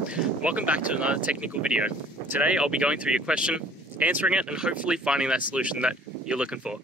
Welcome back to another technical video. Today I'll be going through your question, answering it, and hopefully finding that solution that you're looking for.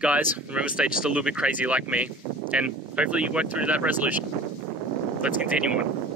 Guys, remember stay just a little bit crazy like me, and hopefully you work through that resolution. Let's continue on.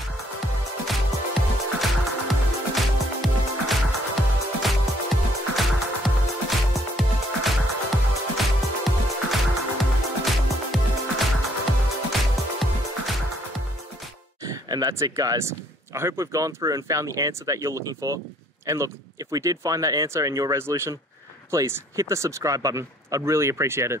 And that's it, guys. I hope we've gone through and found the answer that you're looking for. And look, if we did find that answer in your resolution, please hit the subscribe button. I'd really appreciate it.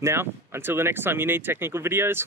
Now, until the next time you need technical videos,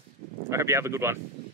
I hope you have a good one.